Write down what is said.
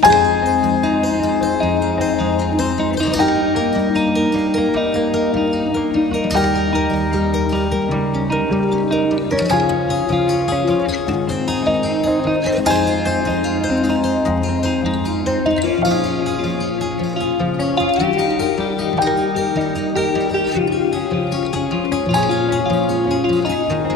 Bye.